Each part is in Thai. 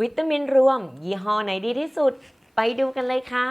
วิตามินรวม ยี่ห้อไหนดีที่สุด ไปดูกันเลยค่ะ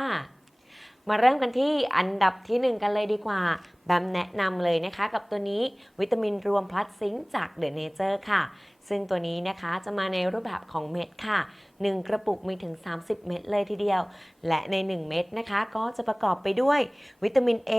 มาเริ่มกันที่อันดับที่ 1 กันเลยดีกว่า แบมแนะนำเลยนะคะ กับตัวนี้วิตามินรวมพลัสซิงจากเดอะเนเจอร์ค่ะ ซึ่งตัวนี้นะคะจะมาในรูปแบบของเม็ดค่ะ 1 กระปุกมีถึง 30 เม็ดเลยทีเดียว และใน 1 เม็ดนะคะ ก็จะประกอบไปด้วยวิตามิน A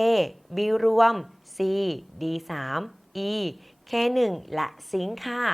B รวม C D3 E K1 และซิงค์ค่ะ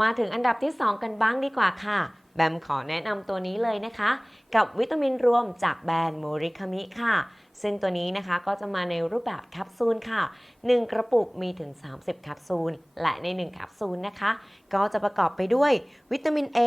มาถึงอันดับที่ 2 กันบ้างดีกว่าค่ะ แบมขอแนะนำตัวนี้เลยนะคะ กับวิตามินรวมจากแบรนด์โมริคามิค่ะ ซึ่งตัวนี้นะคะก็จะมาในรูปแบบแคปซูลค่ะ 1 กระปุกมีถึง 30 แคปซูล และใน 1 แคปซูลนะคะ ก็จะประกอบไปด้วยวิตามิน A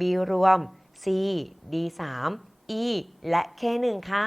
B รวม C D3 E และ K1 ค่ะ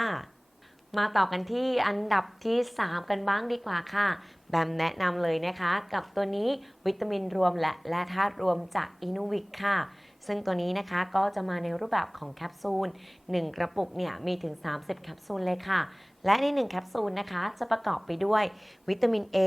มาต่อกันที่อันดับที่ 3 กันบ้างดีกว่าค่ะ แบมแนะนำเลยนะคะ กับตัวนี้วิตามินรวมและแร่ธาตุรวมจากอินูวิกค่ะ ซึ่งตัวนี้นะคะก็จะมาในรูปแบบของแคปซูล 1 กระปุกเนี่ยมีถึง 30 แคปซูลเลยค่ะ และใน 1 แคปซูลนะคะ จะประกอบไปด้วย วิตามิน A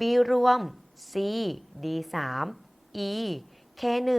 B รวม C D3 E K1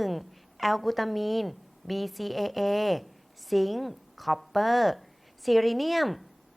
แอลกูตามีน BCAA ซิงค์คอปเปอร์ซีริเนียม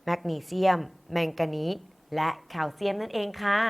แมกนีเซียม แมงกานีสและแคลเซียมนั่นเองค่ะ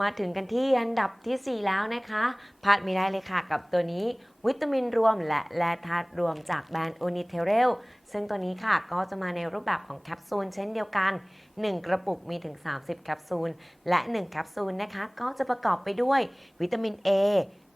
มาถึงกันที่อันดับทีสี่ 4 แล้วนะคะพลาดไม่ได้เลยค่ะกับตัวนี้ วิตามินรวมและแร่ธาตุรวมจากแบรนด์โอนิเทเรลซึ่งตัวนี้ค่ะก็จะมาในรูปแบบของแคปซูลเช่นเดียวกัน 1 กระปุกมีถึง 30 แคปซูล และ 1 แคปซูลนะคะ ก็จะประกอบไปด้วย วิตามิน A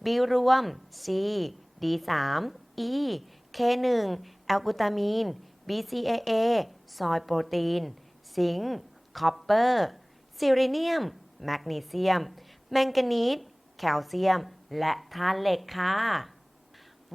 B รวม C D3 E K1 แอลกูตามีน BCAA ซอยโปรตีน ซิงค์คอปเปอร์ ซิริเนียม แมกนีเซียม แมงกานีสแคลเซียม และธาตุเหล็กค่ะ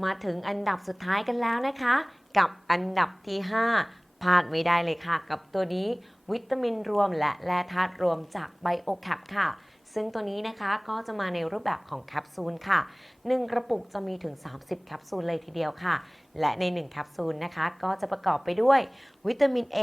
มาถึงอันดับสุดท้ายกันแล้วนะคะ กับอันดับที่ 5พลาดไม่ได้เลยค่ะ กับตัวนี้วิตามินรวมและแร่ธาตุรวมจากไบโอแคปค่ะ ซึ่งตัวนี้นะคะก็จะมาในรูปแบบของแคปซูลค่ะ 1 กระปุกจะมีถึง 30 แคปซูลเลยทีเดียวค่ะ และใน 1 แคปซูลนะคะ ก็จะประกอบไปด้วย วิตามิน A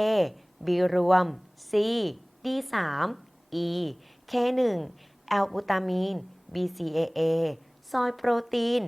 B รวม C D3 E K1 แอลกูตามีน BCAA ซอยโปรตีน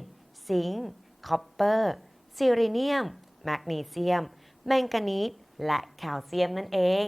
ซิงค์ คอปเปอร์ ซิริเนียม แมกนีเซียม แมงกานีสและแคลเซียมนั่นเอง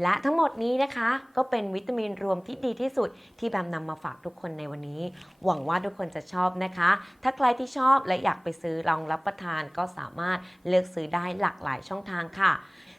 และทั้งหมดนี้นะคะ ก็เป็นวิตามินรวมที่ดีที่สุดที่แบมนำมาฝากทุกคนในวันนี้ หวังว่าทุกคนจะชอบนะคะ ถ้าใครที่ชอบและอยากไปซื้อลองรับประทานก็สามารถเลือกซื้อได้หลากหลายช่องทางค่ะ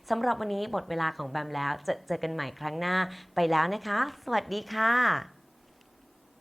สำหรับวันนี้หมดเวลาของแบมแล้วจะเจอกันใหม่ครั้งหน้าไปแล้วนะคะ สวัสดีค่ะ